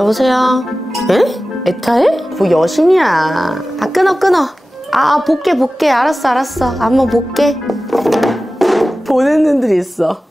여보세요? 에? 에타해? 뭐 여신이야. 아 끊어 끊어. 아 볼게 볼게. 알았어 알았어. 한번 볼게. 보는 눈들이 있어.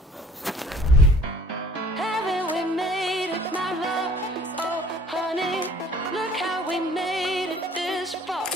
Oh.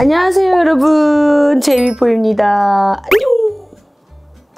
안녕하세요 여러분 제이미포입니다. 안녕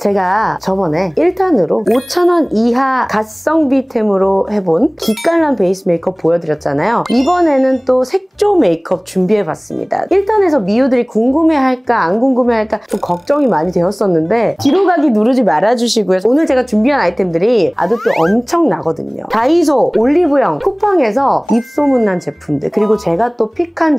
제가 저번에 1탄으로 5,000원 이하 가성비템으로 해본 기깔난 베이스 메이크업 보여드렸잖아요. 이번에는 또 색조 메이크업 준비해봤습니다. 1탄에서 미우들이 궁금해할까 안 궁금해할까 좀 걱정이 많이 되었었는데 뒤로 가기 누르지 말아주시고요. 오늘 제가 준비한 아이템들이 아주 또 엄청나거든요. 다이소, 올리브영, 쿠팡에서 입소문난 제품들 그리고 제가 또 픽한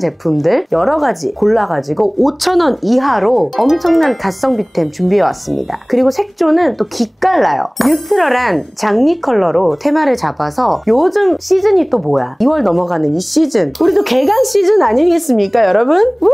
제품들 여러 가지 골라가지고 5,000원 이하로 엄청난 가성비템 준비해왔습니다. 그리고 색조는 또 기깔나요. 뉴트럴한 장미 컬러로 테마를 잡아서 요즘 시즌이 또 뭐야? 2월 넘어가는 이 시즌. 우리도 개강 시즌 아니겠습니까, 여러분? 우!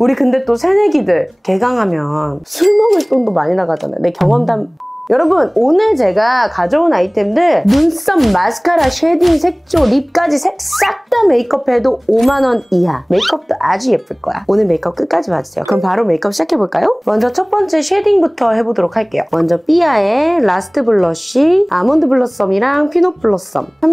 우리 근데 또 새내기들 개강하면 술 먹을 돈도 많이 나가잖아요. 내 경험담 여러분 오늘 제가 가져온 아이템들 눈썹, 마스카라, shading, 색조, 립까지 싹다 메이크업해도 5만원 이하. 메이크업도 아주 예쁠 거야. 오늘 메이크업 끝까지 봐주세요. 그럼 바로 메이크업 시작해볼까요? 먼저 첫 번째 shading부터 해보도록 할게요. 먼저 삐아의 라스트 블러쉬 아몬드 블러썸이랑 피넛 블러썸. 3,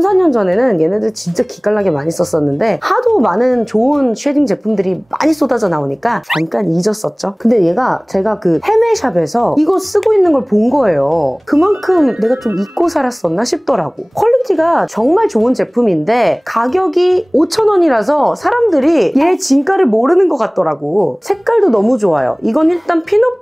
4년 전에는 얘네들 진짜 기깔나게 많이 썼었는데 하도 많은 좋은 shading 제품들이 많이 쏟아져 나오니까 잠깐 잊었었죠. 근데 얘가 제가 그 헤메샵에서 이거 쓰고 있는 걸 본 거예요 그만큼 내가 좀 잊고 살았었나 싶더라고. 퀄리티가 정말 좋은 제품인데 가격이 5,000원이라서 사람들이 얘 진가를 모르는 것 같더라고. 색깔도 너무 좋아요. 이건 일단 피넛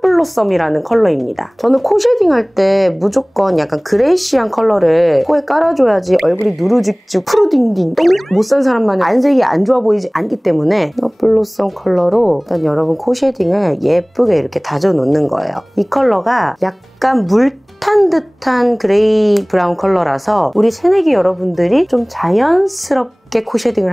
블로썸이라는 컬러입니다. 저는 코 shading 할 때 무조건 약간 grayish한 컬러를 코에 깔아줘야지 얼굴이 누르죽죽 푸르딩딩. 똥 못 싼 사람 마냥 안색이 안 좋아 보이지 않기 때문에 피넛 블로썸 컬러로 일단 여러분 코 shading을 예쁘게 이렇게 다져 놓는 거예요. 이 컬러가 약간 물 탄 듯한 gray brown 컬러라서 우리 새내기 여러분들이 좀 자연스럽게 코 shading을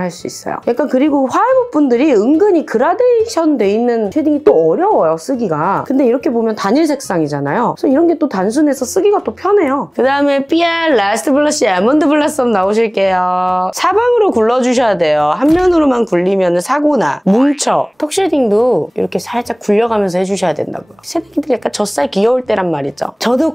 할 수 있어요. 약간 그리고 화알못 분들이 은근히 그라데이션 돼 있는 shading이 또 어려워요, 쓰기가. 근데 이렇게 보면 단일 색상이잖아요. 그래서 이런 게 또 단순해서 쓰기가 또 편해요. 그 다음에 삐아 라스트 블러쉬 아몬드 블러썸 나오실게요. 사방으로 굴러주셔야 돼요. 한 면으로만 굴리면 사고나, 뭉쳐. 턱 shading도 이렇게 살짝 굴려가면서 해주셔야 된다고요. 새내기들이 약간 젖살 귀여울 때란 말이죠. 저도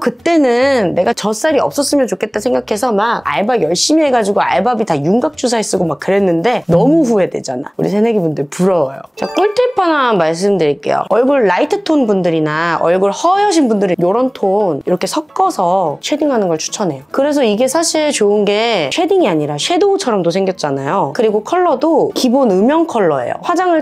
그때는 내가 젖살이 없었으면 좋겠다 생각해서 막 알바 열심히 해가지고 알바비 다 윤곽주사에 쓰고 막 그랬는데 너무 후회되잖아. 우리 새내기 분들 부러워요. 자, 꿀팁 하나 말씀드릴게요. 얼굴 light tone 분들이나 얼굴 허여신 분들은 이런 톤 이렇게 섞어서 shading하는 걸 추천해요. 그래서 이게 사실 좋은 게 shading이 아니라 shadow처럼도 생겼잖아요. 그리고 컬러도 기본 음영 컬러예요. 화장을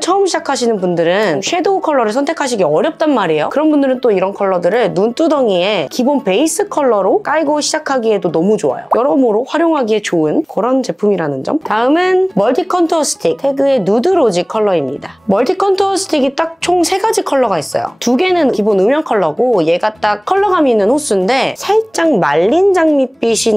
처음 시작하시는 분들은 shadow 컬러를 선택하시기 어렵단 말이에요. 그런 분들은 또 이런 컬러들을 눈두덩이에 기본 베이스 컬러로 깔고 시작하기에도 너무 좋아요. 여러모로 활용하기에 좋은 그런 제품이라는 점. 다음 은 멀티 컨투어 스틱 태그의 누드 로지 컬러입니다. 멀티 컨투어 스틱이 딱 총 세 가지 컬러가 있어요. 두 개는 기본 음영 컬러고 얘가 딱 컬러감 있는 호수인데 살짝 말린 장밋빛이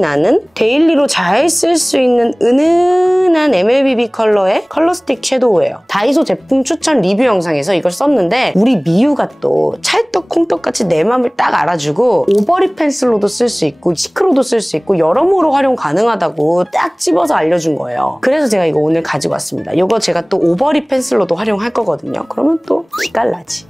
나는 daily로 잘 쓸 수 있는 은은한 MLBB 컬러의 컬러 스틱 shadow예요. 다이소 제품 추천 리뷰 영상에서 이걸 썼는데 우리 미유가 또 찰떡 콩떡같이 내 맘을 딱 알아주고 overlip pencil로도 쓸 수 있고 cheek로도 쓸 수 있고 여러모로 활용 가능하다고 딱 집어서 알려준 거예요. 그래서 제가 이거 오늘 가지고 왔습니다. 이거 제가 또 overlip pencil로도 활용할 거거든요. 그러면 또 기깔나지.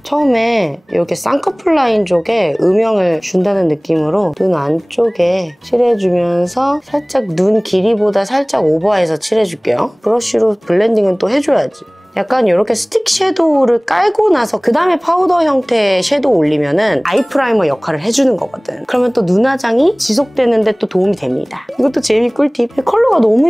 처음에 이렇게 쌍꺼풀 라인 쪽에 음영을 준다는 느낌으로 눈 안쪽에 칠해주면서 살짝 눈 길이보다 살짝 오버해서 칠해줄게요. 브러쉬로 blending은 또 해줘야지. 약간 이렇게 스틱 shadow를 깔고 나서 그 다음에 파우더 형태의 shadow 올리면은 eye primer 역할을 해주는 거거든. 그러면 또 눈화장이 지속되는데 또 도움이 됩니다. 이것도 재미 꿀팁. 컬러가 너무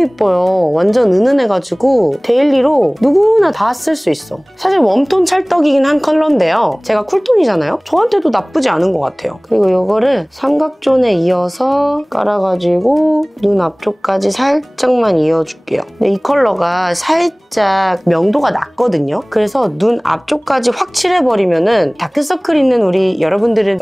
예뻐요. 완전 은은해가지고 daily로 누구나 다 쓸 수 있어. 사실 warm tone 찰떡이긴 한 컬러인데요. 제가 cool tone이잖아요. 저한테도 나쁘지 않은 것 같아요. 그리고 이거를 삼각존에 이어서 깔아가지고 눈 앞쪽까지 살짝만 이어줄게요. 근데 이 컬러가 살짝 명도가 낮거든요. 그래서 눈 앞쪽까지 확 칠해버리면은 다크서클 있는 우리 여러분들은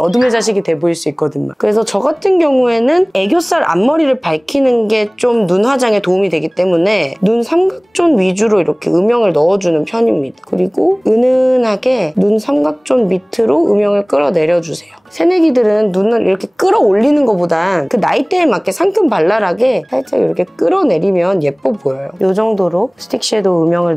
어둠의 자식이 돼 보일 수 있거든요. 그래서 저 같은 경우에는 애교살 앞머리를 밝히는 게 좀 눈 화장에 도움이 되기 때문에 눈 삼각존 위주로 이렇게 음영을 넣어주는 편입니다. 그리고 은은하게 눈 삼각존 밑으로 음영을 끌어내려주세요. 새내기들은 눈을 이렇게 끌어올리는 것보단 그 나이대에 맞게 상큼 발랄하게 살짝 이렇게 끌어내리면 예뻐 보여요. 이 정도로 스틱 shadow 음영을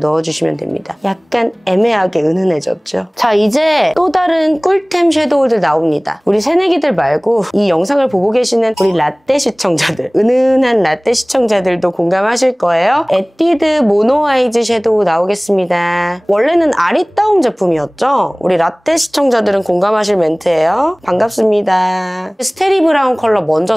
넣어주시면 됩니다. 약간 애매하게 은은해졌죠. 자 이제 또 다른 꿀템 shadow들 나옵니다. 우리 새내기들 말고 이 영상을 보고 계시는 우리 라떼 시청자들 은은한 라떼 시청자들도 공감하실 거예요. 에뛰드 모노아이즈 섀도우 나오겠습니다. 원래는 아리따움 제품이었죠? 우리 라떼 시청자들은 공감하실 멘트예요. 반갑습니다. 스테리 브라운 컬러 먼저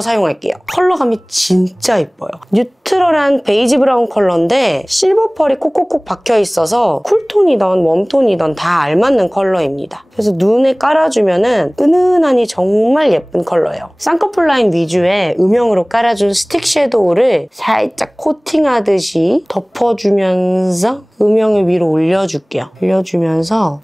사용할게요. 컬러감이 진짜 예뻐요. neutral한 beige brown 컬러인데 silver pearl이 콕콕콕 박혀 있어서 쿨톤이던 웜톤이던 다 알맞는 컬러입니다. 그래서 눈에 깔아주면 은 은은하니 정말 예쁜 컬러예요. 쌍꺼풀 라인 위주의 음영으로 깔아준 스틱 shadow를 살짝 코팅하듯이 덮어주면서 음영을 위로 올려줄게요. 올려주면서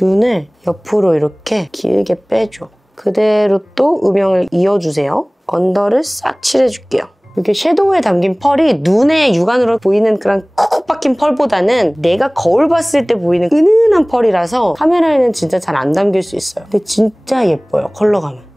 눈을 옆으로 이렇게 길게 빼줘. 그대로 또 음영을 이어주세요. 언더를 싹 칠해줄게요. 이렇게 섀도우에 담긴 펄이 눈에 육안으로 보이는 그런 콕콕 박힌 펄보다는 내가 거울 봤을 때 보이는 은은한 펄이라서 카메라에는 진짜 잘 안 담길 수 있어요. 근데 진짜 예뻐요, 컬러감은.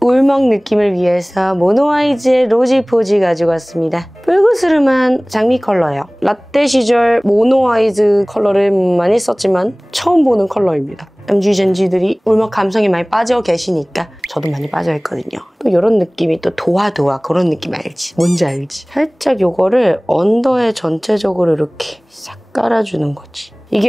울먹 느낌을 위해서 모노아이즈의 로지 포지 가지고 왔습니다. 붉으스름한 장미 컬러예요. 라떼 시절 모노아이즈 컬러를 많이 썼지만 처음 보는 컬러입니다. MG 젠지들이 울먹 감성에 많이 빠져 계시니까 저도 많이 빠져 있거든요. 또 이런 느낌이 또 도화도화 그런 느낌 알지? 뭔지 알지? 살짝 요거를 언더에 전체적으로 이렇게 싹 깔아주는 거지. 이게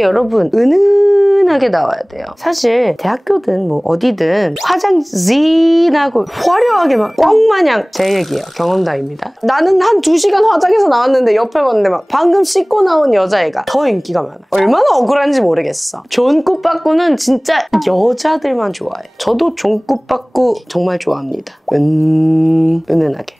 여러분 은은하게 나와야 돼요. 사실 대학교든 뭐 어디든 화장 진하고 화려하게 막 꽝마냥 제 얘기예요. 경험담입니다. 나는 한 두시간 화장해서 나왔는데 옆에 봤는데 막 방금 씻고 나온 여자애가 더 인기가 많아. 얼마나 억울한지 모르겠어. 존꼴밤꾸는 진짜 여자들만 좋아해. 저도 존꼴밤꾸 정말 좋아합니다. 은... 은은하게.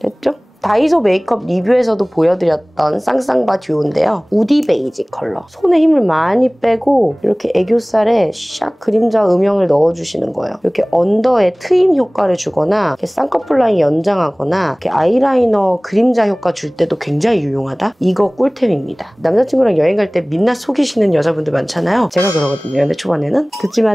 됐죠? 다이소 메이크업 리뷰에서도 보여드렸던 쌍쌍바 듀오인데요. 우디 베이지 컬러. 손에 힘을 많이 빼고 이렇게 애교살에 샥 그림자 음영을 넣어주시는 거예요. 이렇게 언더에 트임 효과를 주거나 이렇게 쌍꺼풀 라인 연장하거나 이렇게 아이라이너 그림자 효과 줄 때도 굉장히 유용하다? 이거 꿀템입니다. 남자친구랑 여행 갈 때 민낯 속이시는 여자분들 많잖아요. 제가 그러거든요. 연애 초반에는. 듣지마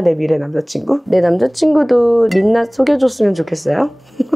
내 미래 남자친구. 내 남자친구도 민낯 속여줬으면 좋겠어요.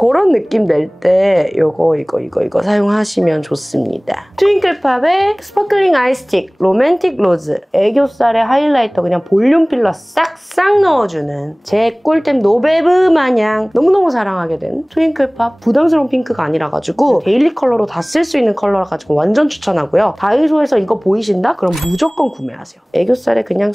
그런 느낌 낼때 이거 이거 이거 이거 사용하시면 좋습니다. 트윙클팝의 스파클링 아이스틱 로맨틱 로즈 애교살에 하이라이터 그냥 볼륨 필러 싹싹 넣어주는 제 꿀템 노베브 마냥 너무너무 사랑하게 된 트윙클팝 부담스러운 핑크가 아니라 가지고 데일리 컬러로 다 쓸 수 있는 컬러라 가지고 완전 추천하고요. 다이소에서 이거 보이신다? 그럼 무조건 구매하세요. 애교살에 그냥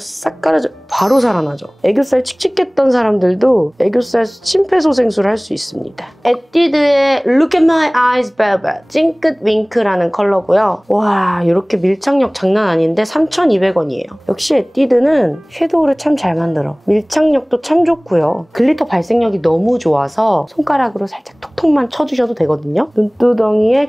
싹 깔아줘 바로 살아나죠. 애교살 칙칙했던 사람들도 애교살 심폐소생술을 할 수 있습니다. 에뛰드의 Look at my eyes velvet 찡긋 윙크라는 컬러고요. 와 이렇게 밀착력 장난 아닌데 3,200원이에요. 역시 에뛰드는 섀도우를 참 잘 만들어. 밀착력도 참 좋고요. 글리터 발색력이 너무 좋아서 손가락으로 살짝 톡톡만 쳐주셔도 되거든요. 눈두덩이에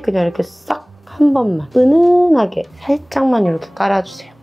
그냥 이렇게 싹 한 번만 은은하게 살짝만 이렇게 깔아주세요.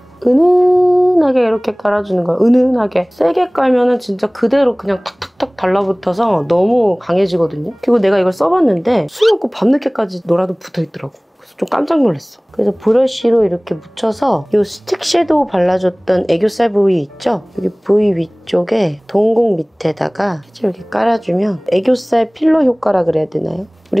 은은하게 이렇게 깔아주는 거예요. 은은하게. 세게 깔면은 진짜 그대로 그냥 탁탁탁 달라붙어서 너무 강해지거든요. 그리고 내가 이걸 써봤는데 술 먹고 밤늦게까지 놀아도 붙어있더라고. 그래서 좀 깜짝 놀랐어. 그래서 브러쉬로 이렇게 묻혀서 이 스틱 섀도우 발라줬던 애교살 부위 있죠? 여기 부위 위쪽에 동공 밑에다가 이렇게 깔아주면 애교살 필러 효과라 그래야 되나요? 우리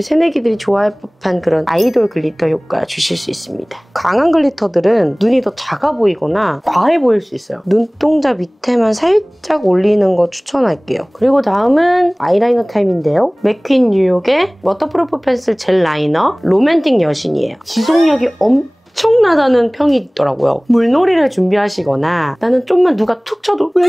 새내기들이 좋아할 법한 그런 아이돌 글리터 효과 주실 수 있습니다. 강한 글리터들은 눈이 더 작아 보이거나 과해 보일 수 있어요. 눈동자 밑에만 살짝 올리는 거 추천할게요. 그리고 다음은 아이라이너 타임인데요. 맥퀸 뉴욕의 워터프루프 펜슬 젤 라이너 로맨틱 여신이에요. 지속력이 엄청 나다는 평이 있더라고요. 물놀이를 준비하시거나 나는 좀만 누가 툭 쳐도 왜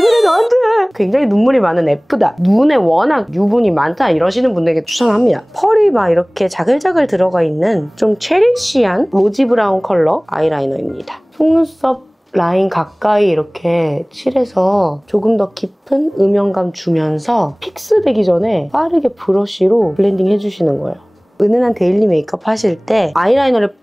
그래 나한테 굉장히 눈물이 많은 F다. 눈에 워낙 유분이 많다 이러시는 분들에게 추천합니다. 펄이 막 이렇게 자글자글 들어가 있는 좀 cherryish한 로지 브라운 컬러 아이라이너입니다. 속눈썹 라인 가까이 이렇게 칠해서 조금 더 깊은 음영감 주면서 픽스 되기 전에 빠르게 브러쉬로 블렌딩 해주시는 거예요. 은은한 데일리 메이크업 하실 때 아이라이너를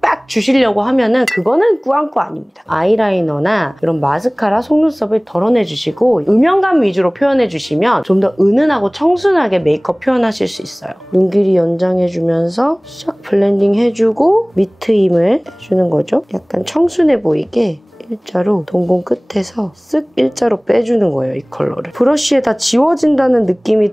빡 주시려고 하면은 그거는 꾸안꾸 아닙니다. 아이라이너나 이런 마스카라, 속눈썹을 덜어내 주시고 음영감 위주로 표현해 주시면 좀 더 은은하고 청순하게 메이크업 표현하실 수 있어요. 눈 길이 연장해주면서 샥 블렌딩 해주고 밑트임을 해주는 거죠. 약간 청순해 보이게 일자로 동공 끝에서 쓱 일자로 빼주는 거예요, 이 컬러를. 브러쉬에 다 지워진다는 느낌이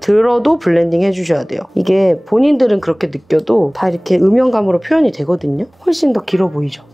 들어도 블렌딩 해주셔야 돼요. 이게 본인들은 그렇게 느껴도 다 이렇게 음영감으로 표현이 되거든요. 훨씬 더 길어 보이죠?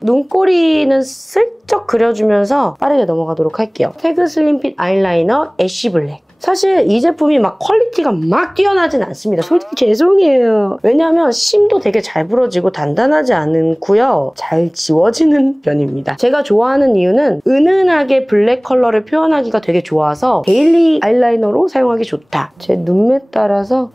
눈꼬리는 슬쩍 그려주면서 빠르게 넘어가도록 할게요. 태그 슬림핏 아이라이너 애쉬 블랙. 사실 이 제품이 막 퀄리티가 막 뛰어나진 않습니다. 솔직히 죄송해요. 왜냐하면 심도 되게 잘 부러지고 단단하지 않고요. 잘 지워지는 편입니다. 제가 좋아하는 이유는 은은하게 블랙 컬러를 표현하기가 되게 좋아서 데일리 아이라이너로 사용하기 좋다. 제 눈매 따라서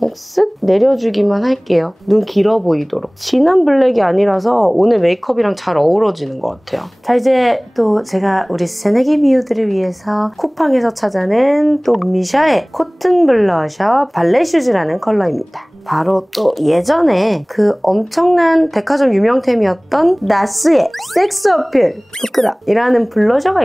쓱 내려주기만 할게요. 눈 길어 보이도록. 진한 블랙이 아니라서 오늘 메이크업이랑 잘 어우러지는 것 같아요. 자 이제 또 제가 우리 새내기 미우들을 위해서 쿠팡에서 찾아낸 또 미샤의 코튼 블러셔 발레 슈즈라는 컬러입니다. 바로 또 예전에 그 엄청난 백화점 유명템이었던 나스의 섹스 어필 블러셔라는 블러셔가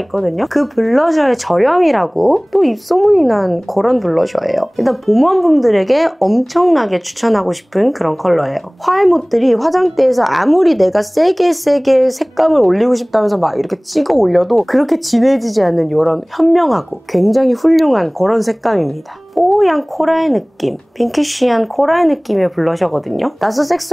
있거든요. 그 블러셔의 저렴이라고 또 입소문이 난 그런 블러셔예요. 일단 봄웜분들에게 엄청나게 추천하고 싶은 그런 컬러예요. 화알못들이 화장대에서 아무리 내가 세게 세게 색감을 올리고 싶다면서 막 이렇게 찍어 올려도 그렇게 진해지지 않는 이런 현명하고 굉장히 훌륭한 그런 색감입니다. 뽀얀 코랄 느낌, pinkish한 코랄 느낌의 블러셔거든요. 나스 섹스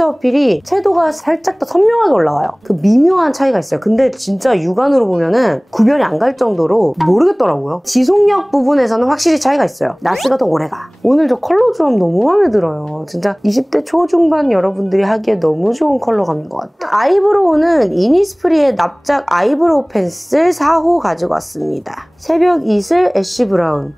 어필이 채도가 살짝 더 선명하게 올라와요. 그 미묘한 차이가 있어요. 근데 진짜 육안으로 보면은 구별이 안 갈 정도로 모르겠더라고요. 지속력 부분에서는 확실히 차이가 있어요. 나스가 더 오래가. 오늘 저 컬러 조합 너무 마음에 들어요. 진짜 20대 초중반 여러분들이 하기에 너무 좋은 컬러감인 것 같아요. 아이브로우는 이니스프리의 납작 아이브로우 펜슬 4호 가지고 왔습니다. 새벽 이슬 애쉬 브라운.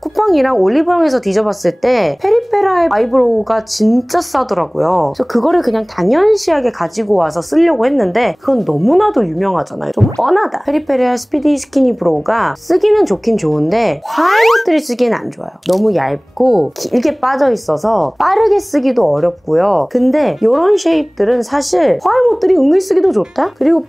쿠팡이랑 올리브영에서 뒤져봤을 때 페리페라의 아이브로우가 진짜 싸더라고요. 그래서 그거를 그냥 당연시하게 가지고 와서 쓰려고 했는데 그건 너무나도 유명하잖아요. 좀 뻔하다. 페리페라 스피디 스키니 브로우가 쓰기는 좋긴 좋은데 화알못들이 쓰기는 안 좋아요. 너무 얇고 길게 빠져 있어서 빠르게 쓰기도 어렵고요. 근데 이런 shape들은 사실 화알못들이 은근 쓰기도 좋다? 그리고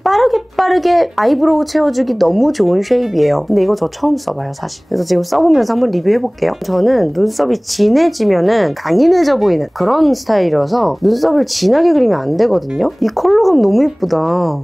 빠르게 빠르게 아이브로우 채워주기 너무 좋은 shape이에요. 근데 이거 저 처음 써봐요, 사실. 그래서 지금 써보면서 한번 리뷰해볼게요. 저는 눈썹이 진해지면은 강인해져 보이는 그런 스타일이어서 눈썹을 진하게 그리면 안 되거든요. 이 컬러감 너무 예쁘다.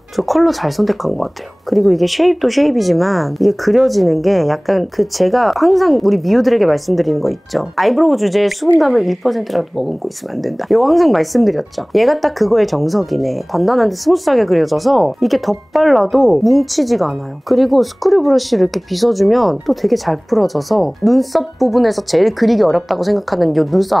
저 컬러 잘 선택한 것 같아요. 그리고 이게 shape도 shape이지만 이게 그려지는 게 약간 그 제가 항상 우리 미우들에게 말씀드리는 거 있죠. 아이브로우 주제에 수분감을 1%라도 머금고 있으면 안 된다. 이거 항상 말씀드렸죠. 얘가 딱 그거의 정석이네. 단단한데 smooth하게 그려져서 이게 덧발라도 뭉치지가 않아요. 그리고 스크류 브러쉬를 이렇게 빗어주면 또 되게 잘 풀어져서 눈썹 부분에서 제일 그리기 어렵다고 생각하는 이 눈썹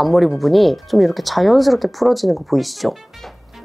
앞머리 부분이 좀 이렇게 자연스럽게 풀어지는 거 보이시죠?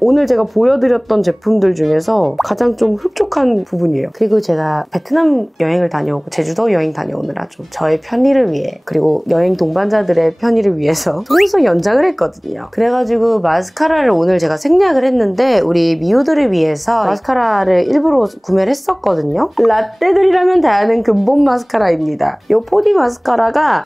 오늘 제가 보여드렸던 제품들 중에서 가장 좀 흡족한 부분이에요. 그리고 제가 베트남 여행을 다녀오고 제주도 여행 다녀오느라 좀 저의 편의를 위해 그리고 여행 동반자들의 편의를 위해서 속눈썹 연장을 했거든요. 그래가지고 마스카라를 오늘 제가 생략을 했는데 우리 미우들을 위해서 마스카라를 일부러 구매를 했었거든요. 라떼들이라면 다 아는 근본 마스카라입니다. 이 포디 마스카라가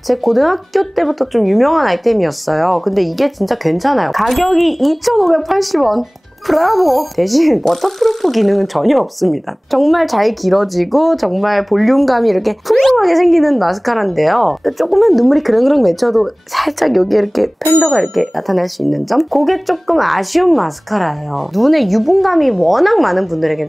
제 고등학교 때부터 좀 유명한 아이템이었어요. 근데 이게 진짜 괜찮아요. 가격이 2,580원. 브라보! 대신 워터프루프 기능은 전혀 없습니다. 정말 잘 길어지고 정말 볼륨감이 이렇게 풍성하게 생기는 마스카라인데요. 조금만 눈물이 그렁그렁 맺혀도 살짝 여기 이렇게 팬더가 이렇게 나타날 수 있는 점? 그게 조금 아쉬운 마스카라예요. 눈에 유분감이 워낙 많은 분들에겐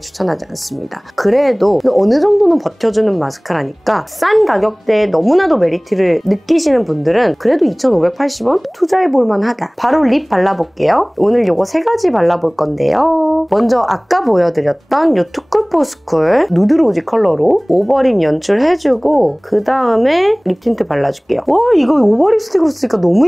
추천하지 않습니다. 그래도 어느 정도는 버텨주는 마스카라니까 싼 가격대에 너무나도 메리트를 느끼시는 분들은 그래도 2,580원 투자해볼 만하다. 바로 립 발라볼게요. 오늘 요거 세 가지 발라볼 건데요. 먼저 아까 보여드렸던 이 투쿨포스쿨 nude rosy 컬러로 over lip 연출해주고 그 다음에 립 틴트 발라줄게요. 와 이거 over lip 스틱으로 쓰니까 너무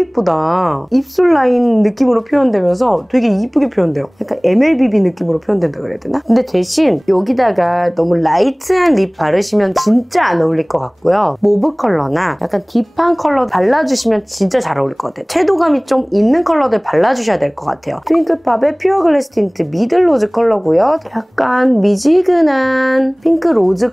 이쁘다. 입술 라인 느낌으로 표현되면서 되게 이쁘게 표현돼요. 약간 MLBB 느낌으로 표현된다 그래야 되나? 근데 대신 여기다가 너무 light한 립 바르시면 진짜 안 어울릴 것 같고요. mauve 컬러나 약간 deep한 컬러 발라주시면 진짜 잘 어울릴 것 같아요. 채도감이 좀 있는 컬러들 발라주셔야 될 것 같아요. 트윙클팝의 퓨어 글래스 페어레스 틴트 middle rose 컬러고요. 약간 미지근한 핑크 로즈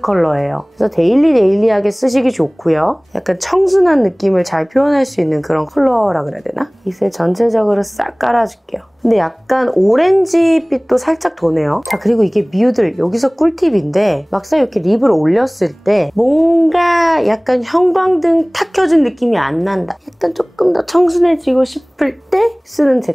컬러예요. 그래서 daily daily하게 쓰시기 좋고요. 약간 청순한 느낌을 잘 표현할 수 있는 그런 컬러라 그래야 되나? 입술 전체적으로 싹 깔아줄게요. 근데 약간 오렌지빛도 살짝 도네요. 자 그리고 이게 미우들 여기서 꿀팁인데 막상 이렇게 립을 올렸을 때 뭔가 약간 형광등 탁 켜진 느낌이 안 난다. 약간 조금 더 청순해지고 싶을 때 쓰는 제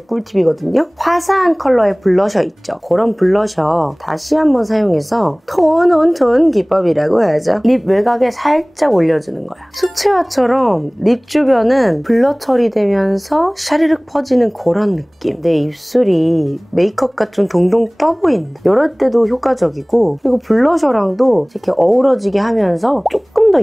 꿀팁이거든요. 화사한 컬러의 블러셔 있죠. 그런 블러셔 다시 한번 사용해서 tone on tone 기법이라고 하죠. 립 외곽에 살짝 올려주는 거야. 수채화처럼 립 주변은 blur 처리되면서 샤르륵 퍼지는 그런 느낌. 내 입술이 메이크업과 좀 동동 떠 보인다. 이럴 때도 효과적이고 그리고 블러셔랑도 이렇게 어우러지게 하면서 조금 더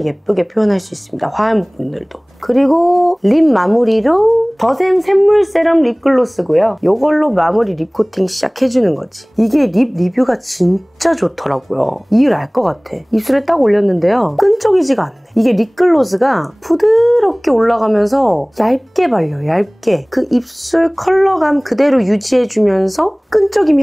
예쁘게 표현할 수 있습니다. 화한 분들도. 그리고 립 마무리로 더샘 샘물 세럼 립글로스고요. 이걸로 마무리 립 코팅 시작해주는 거지. 이게 립 리뷰가 진짜 좋더라고요. 이유를 알 것 같아. 입술에 딱 올렸는데요. 끈적이지가 않네. 이게 립글로스가 부드럽게 올라가면서 얇게 발려, 얇게. 그 입술 컬러감 그대로 유지해주면서 끈적임이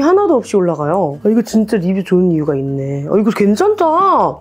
하나도 없이 올라가요. 아, 이거 진짜 리뷰 좋은 이유가 있네. 아, 이거 괜찮다.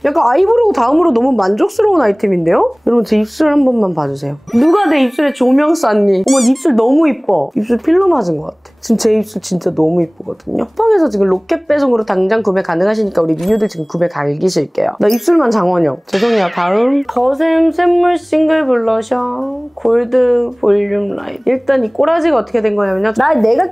약간 아이브로우 다음으로 너무 만족스러운 아이템인데요? 여러분 제 입술 한 번만 봐주세요. 누가 내 입술에 조명 쐈니? 어머 네 입술 너무 이뻐. 입술 필러 맞은 것 같아. 지금 제 입술 진짜 너무 이쁘거든요. 쿠팡에서 지금 로켓 배송으로 당장 구매 가능하시니까 우리 미우들 지금 구매 갈기실게요. 나 입술만 장원영. 죄송해요. 다음 더샘 샘물 싱글 블러셔 gold volume light. 일단 이 꼬라지가 어떻게 된 거냐면요. 나 내가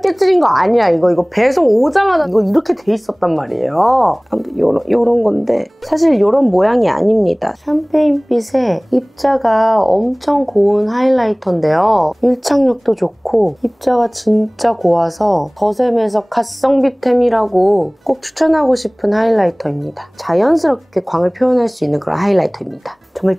깨뜨린 거 아니야. 이거 이거 배송 오자마자 이거 이렇게 돼 있었단 말이에요. 아무튼 요런 요런 건데 사실 요런 모양이 아닙니다. 샴페인빛에 입자가 엄청 고운 하이라이터인데요. 밀착력도 좋고 입자가 진짜 고와서 더샘에서 갓성비템이라고 꼭 추천하고 싶은 하이라이터입니다. 자연스럽게 광을 표현할 수 있는 그런 하이라이터입니다. 정말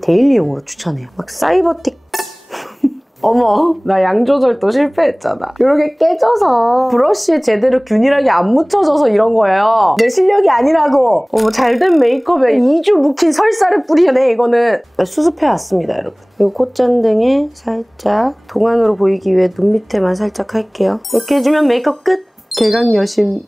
daily용으로 추천해요. 막 cyber틱. 어머 나 양 조절 또 실패했잖아. 이렇게 깨져서 브러쉬에 제대로 균일하게 안 묻혀져서 이런 거예요. 내 실력이 아니라고. 어머 잘된 메이크업에 2주 묵힌 설사를 뿌리네 이거는. 수습해왔습니다 여러분. 이 콧잔등에 살짝 동안으로 보이기 위해 눈 밑에만 살짝 할게요. 이렇게 해주면 메이크업 끝 개강 여신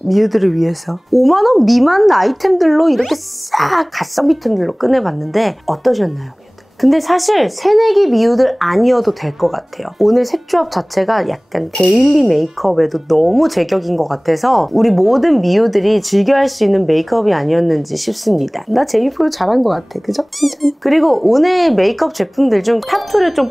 미우들을 위해서 5만 원 미만 아이템들로 이렇게 싹 갓성비템들로 꺼내봤는데 어떠셨나요? 근데 사실 새내기 미우들 아니어도 될 것 같아요. 오늘 색조합 자체가 약간 daily 메이크업에도 너무 제격인 것 같아서 우리 모든 미우들이 즐겨 할 수 있는 메이크업이 아니었는지 싶습니다. 나 J for you 잘한 것 같아. 그죠? 진짜. 그리고 오늘 메이크업 제품들 중 top 2를 좀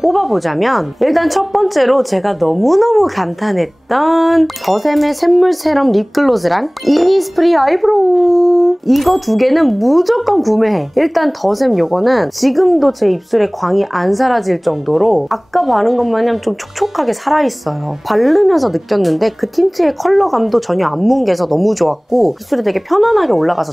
뽑아보자면 일단 첫 번째로 제가 너무너무 감탄했던 더샘의 샘물 세럼 립글로즈랑 이니스프리 아이브로우 이거 두 개는 무조건 구매해. 일단 더샘 요거는 지금도 제 입술에 광이 안 사라질 정도로 아까 바른 것 마냥 좀 촉촉하게 살아있어요. 바르면서 느꼈는데 그 틴트의 컬러감도 전혀 안 뭉개서 너무 좋았고 입술이 되게 편안하게 올라가서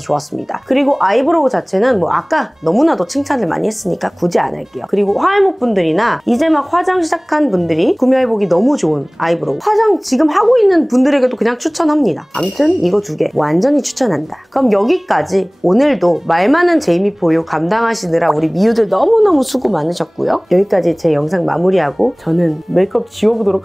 좋았습니다. 그리고 아이브로우 자체는 뭐 아까 너무나도 칭찬을 많이 했으니까 굳이 안 할게요. 그리고 화알못 분들이나 이제 막 화장 시작한 분들이 구매해보기 너무 좋은 아이브로우. 화장 지금 하고 있는 분들에게도 그냥 추천합니다. 아무튼 이거 두 개 완전히 추천한다. 그럼 여기까지 오늘도 말 많은 제이미 포유 감당하시느라 우리 미우들 너무너무 수고 많으셨고요. 여기까지 제 영상 마무리하고 저는 메이크업 지워보도록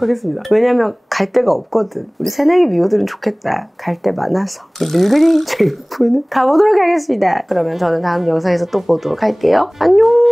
하겠습니다. 왜냐면 갈 데가 없거든. 우리 새내기 미우들은 좋겠다. 갈 데 많아서. 늙은이 제이미 포유는 가보도록 하겠습니다. 그러면 저는 다음 영상에서 또 보도록 할게요. 안녕!